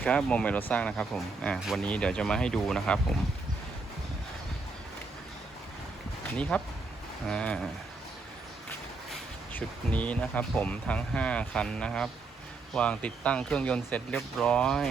ดีครับโมเมนต์รถสร้างนะครับผมอ่าวันนี้เดี๋ยวจะมาให้ดูนะครับผมอันนี้ครับอ่าชุดนี้นะครับผมทั้ง 5 คันนะครับ วางติดตั้งเครื่องยนต์เสร็จเรียบร้อย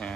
อ่า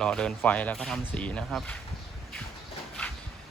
รอเดินไฟแล้วก็ทำสีนะครับ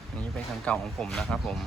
อันนี้เป็นคันเก่าของผมนะครับผม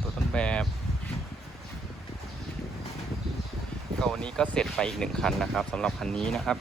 ตัวต้นแบบ ก็วั นี้ก็เสร็จไปอีกหนึ่งคันนะครับสำหรับคันนี้นะครับ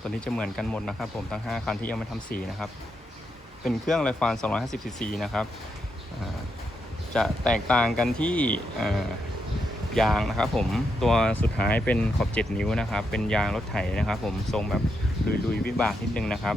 ตัวนี้จะเหมือนกันหมดนะครับ ผมทั้ง 5 คันที่ยังไม่ทำสีนะครับ เป็นเครื่องไรฟาน 250ซีซีนะครับจะแตกต่างกันที่ยางนะครับผมตัวสุดท้ายเป็นขอบ 7 นิ้วนะครับ เป็นยางรถไถนะครับ ผมทรงแบบลุยๆวิบากนิดนึงนะครับ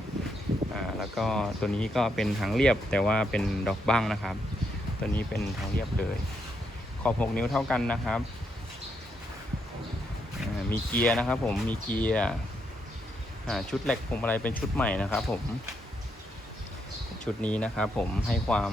แล้วก็ตัวนี้ก็เป็นหางเรียบแต่ว่าเป็นดอกบ้างนะครับ ตัวนี้เป็นทางเรียบเลย ขอบ 6 นิ้วเท่ากันนะครับมีเกียร์นะครับผมมีเกียร์ชุดเหล็กพวงมาลัยเป็นชุดใหม่นะครับผม ชุดนี้นะครับผมให้ความ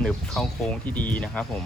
หนึบเข้าโค้งที่ดีนะครับผม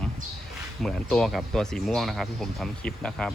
เหมือนตัวกับตัวสีม่วงนะครับ ที่ผมทำคลิปนะครับ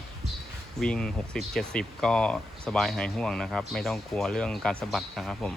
วิ่ง 60-70 ก็สบายหายห่วงนะครับ ไม่ต้องกลัวเรื่องการสะบัดนะครับผม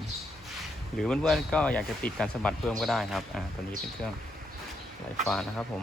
หรือเพื่อนๆก็อยากจะติดการสะบัดเพิ่มก็ได้ครับอ่าตัวนี้เป็นเครื่อง ไหลฟ้านะครับผม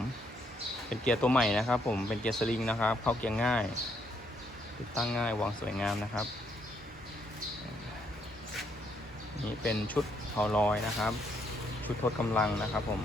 เป็นเกียร์ตัวใหม่นะครับ ผมเป็นเกียร์สลิงนะครับ เข้าเกียร์ง่าย ติดตั้งง่ายวางสวยงามนะครับ นี่เป็นชุดเผาลอยนะครับ ชุดทดกำลังนะครับ ผม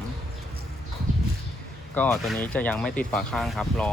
ก็ตัวนี้จะยังไม่ติดฝาข้างครับรอ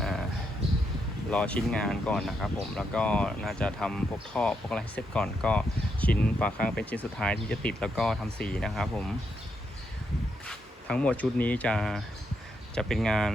อรอชิ้นงานก่อนนะครับ ผมแล้วก็น่าจะทำพวกท่อพวกอะไรเสร็จก่อนก็ชิ้นฝาข้างเป็นชิ้นสุดท้ายที่จะติดแล้วก็ทำสีนะครับ ผม ทั้งหมดชุดนี้จะจะเป็นงาน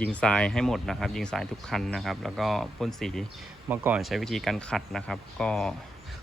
ยิงทรายให้หมดนะครับ ยิงทรายทุกคันนะครับ แล้วก็พ่นสีเมื่อก่อนใช้วิธีการขัดนะครับ ก็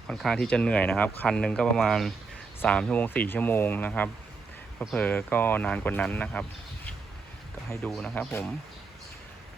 ค่อนข้างที่จะเหนื่อยนะครับ คันหนึ่งก็ประมาณ 3 ชั่วโมง 4 ชั่วโมงนะครับเผลอก็นานกว่านั้นนะครับ ก็ให้ดูนะครับผม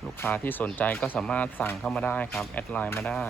ลูกค้าที่สนใจก็สามารถสั่งเข้ามาได้ครับ แอดไลน์มาได้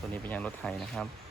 ตัวนี้เป็นยางรถไถนะครับ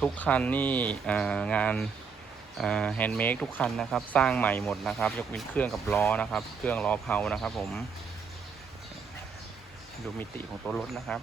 ทุกคันนี่งานแฮนด์เมดทุกคันนะครับ สร้างใหม่หมดนะครับ ยกเว้นเครื่องกับล้อนะครับ เครื่องล้อเพานะครับ ผม ดูมิติของตัวรถนะครับ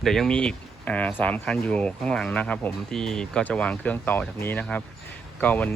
เดี๋ยวยังมีอีกสามคันอยู่ข้างหลังนะครับ ผมที่ก็จะวางเครื่องต่อจากนี้นะครับ ก็วัน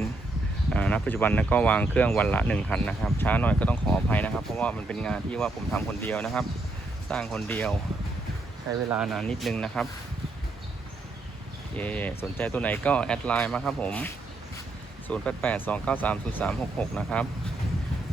อ่าณปัจจุบันนะก็วางเครื่องวันละหนึ่งคันนะครับ ช้าหน่อยก็ต้องขออภัยนะครับ เพราะว่ามันเป็นงานที่ว่าผมทำคนเดียวนะครับ สร้างคนเดียว ใช้เวลานานนิดนึงนะครับเย่สนใจตัวไหนก็แอดไลน์มาครับผม 0882930366 นะครับ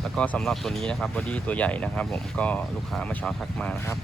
แล้วก็สำหรับตัวนี้นะครับบอดี้ตัวใหญ่นะครับ ผมก็ลูกค้ามื่อเช้าทักมานะครับ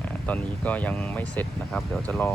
อตอนนี้ก็ยังไม่เสร็จนะครับ เดี๋ยวจะรอ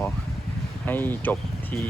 ให้จบที่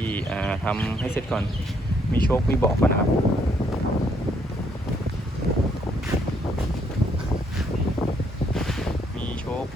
ทำให้เสร็จก่อนมีโชคมีบอกก่อนนะครับ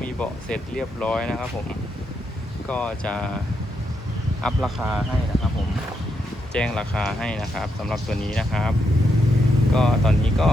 มีเบาะเสร็จเรียบร้อยนะครับผม ก็จะอัพราคาให้นะครับผม แจ้งราคาให้นะครับสำหรับตัวนี้นะครับ ก็ตอนนี้ก็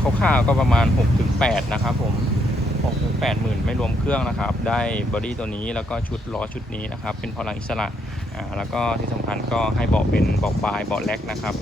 คร่าวๆก็ประมาณ 6-8ถึง8นะครับผม6ถึง8หมื่นไม่รวมเครื่องนะครับ ได้บอดี้ตัวนี้แล้วก็ชุดล้อชุดนี้นะครับ เป็นพลังอิสระอ่าแล้วก็ที่สำคัญก็ให้เบาะเป็นเบาะบายเบาะแลกนะครับ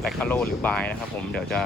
แลกคาโลหรือบายนะครับผมเดี๋ยวจะ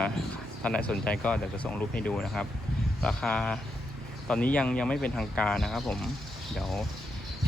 ท่านใดสนใจก็เดี๋ยวจะส่งรูปให้ดูนะครับ ราคา ตอนนี้ยังยังไม่เป็นทางการนะครับผมเดี๋ยว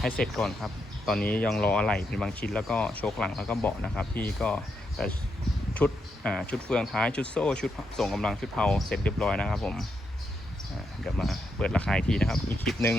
ให้เสร็จก่อนครับ ตอนนี้ยังรออะไหล่เป็นบางชิ้นแล้วก็โชคหลังแล้วก็เบาะนะครับ ที่ก็จะชุดอ่าชุดเฟืองท้ายชุดโซ่ชุดส่งกำลังชุดเผาเสร็จเรียบร้อยนะครับ ผมเดี๋ยวมาเปิดราคาทีนะครับ อีกคลิปหนึ่ง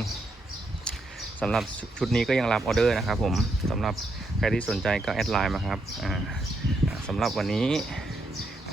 สำหรับชุดนี้ก็ยังรับออเดอร์นะครับ ผมสำหรับใครที่สนใจก็แอดไลน์มาครับอ่าอ่าสำหรับวันนี้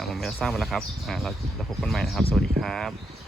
ผมจะสร้างไปแล้วครับอ่าเราพบกันใหม่นะครับ สวัสดีครับ